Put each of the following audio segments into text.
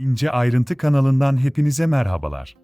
İnce Ayrıntı kanalından hepinize merhabalar.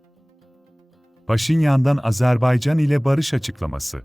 Paşinyan'dan Azerbaycan ile barış açıklaması.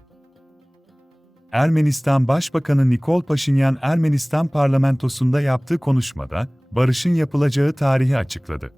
Ermenistan Başbakanı Nikol Paşinyan Ermenistan parlamentosunda yaptığı konuşmada barışın yapılacağı tarihi açıkladı.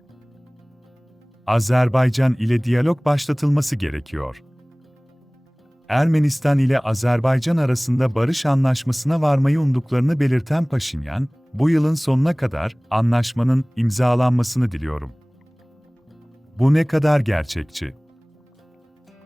Azerbaycan ile diyalog başlatılması gerekiyor. Ermenistan ile Azerbaycan arasında barış anlaşmasına varmayı umduklarını belirten Paşinyan, bu yılın sonuna kadar anlaşmanın imzalanmasını diliyorum. Bu ne kadar gerçekçi?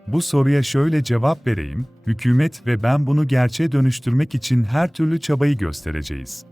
Bu soruya şöyle cevap vereyim, hükümet ve ben bunu gerçeğe dönüştürmek için her türlü çabayı göstereceğiz.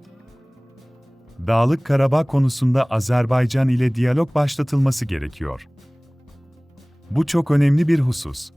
Dağlık Karabağ konusunda Azerbaycan ile diyalog başlatılması gerekiyor. Bu çok önemli bir husus.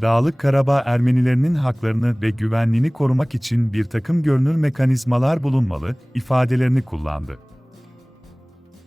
Dağlık Karabağ Ermenilerinin haklarını ve güvenliğini korumak için bir takım görünür mekanizmalar bulunmalı, ifadelerini kullandı.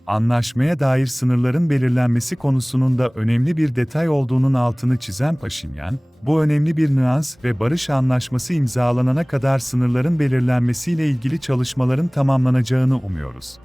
Anlaşmaya dair sınırların belirlenmesi konusunun da önemli bir detay olduğunun altını çizen Paşinyan, bu önemli bir nüans ve barış anlaşması imzalanana kadar sınırların belirlenmesiyle ilgili çalışmaların tamamlanacağını umuyoruz.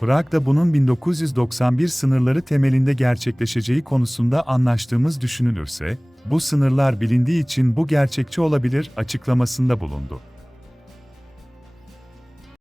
Prag'da bunun 1991 sınırları temelinde gerçekleşeceği konusunda anlaştığımız düşünülürse, bu sınırlar bilindiği için bu gerçekçi olabilir açıklamasında bulundu.